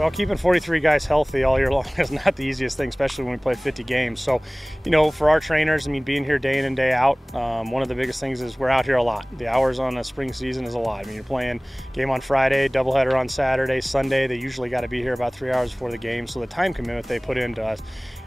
Well, keeping 43 guys healthy all year long is not the easiest thing, especially when we play 50 games. So, you know, for our trainers, I mean, being here day in and day out, um, one of the biggest things is we're out here a lot. The hours on a spring season is a lot. I mean, you're playing game on Friday, doubleheader on Saturday, Sunday. They usually got to be here about three hours before the game. So the time commitment they put into us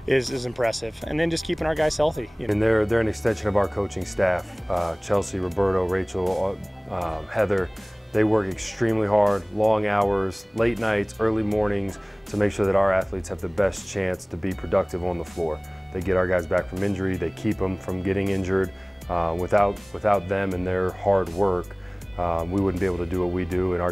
is, is impressive. And then just keeping our guys healthy. You know? And they're, they're an extension of our coaching staff. Uh, Chelsea, Roberto, Rachel, uh, Heather, they work extremely hard, long hours, late nights, early mornings to make sure that our athletes have the best chance to be productive on the floor. They get our guys back from injury, they keep them from getting injured. Uh, without, without them and their hard work, um, we wouldn't be able to do what we do and our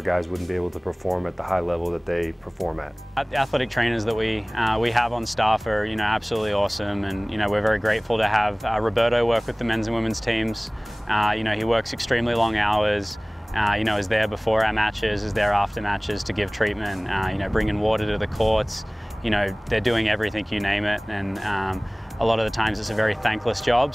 guys wouldn't be able to perform at the high level that they perform at. The athletic trainers that we, uh, we have on staff are you know, absolutely awesome and you know, we're very grateful to have uh, Roberto work with the men's and women's teams. Uh, you know, he works extremely long hours uh, you know, is there before our matches, is there after matches to give treatment, uh, you know, bringing water to the courts, you know, they're doing everything, you name it, and um, a lot of the times it's a very thankless job.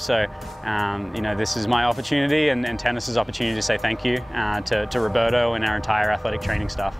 So, um, you know, this is my opportunity and, and, tennis's opportunity to say thank you uh, to, to Roberto and our entire athletic training staff.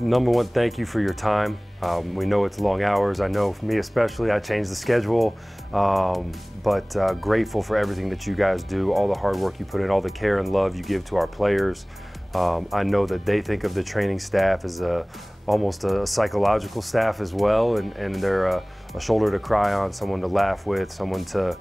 Number one, thank you for your time. Um, we know it's long hours. I know for me especially, I changed the schedule, um, but uh, grateful for everything that you guys do, all the hard work you put in, all the care and love you give to our players. Um, I know that they think of the training staff as a, almost a psychological staff as well, and, and they're a, a shoulder to cry on, someone to laugh with, someone to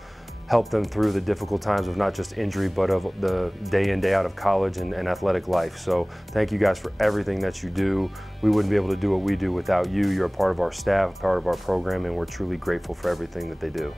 help them through the difficult times of not just injury, but of the day in, day out of college and, and, athletic life. So thank you guys for everything that you do. We wouldn't be able to do what we do without you. You're a part of our staff, part of our program, and we're truly grateful for everything that they do.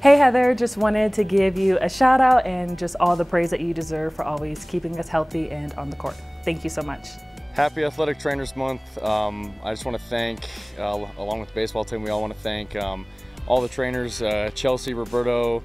Hey Heather, just wanted to give you a shout out and just all the praise that you deserve for always keeping us healthy and on the court. Thank you so much. Happy Athletic Trainers Month. Um, I just want to thank, uh, along with the baseball team, we all want to thank um, all the trainers, uh, Chelsea, Roberto,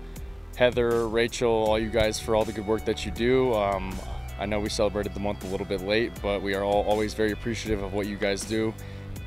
Heather, Rachel, all you guys for all the good work that you do. Um, I know we celebrated the month a little bit late, but we are all always very appreciative of what you guys do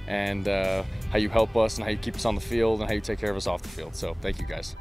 and uh, how you help us and how you keep us on the field and how you take care of us off the field. So thank you guys.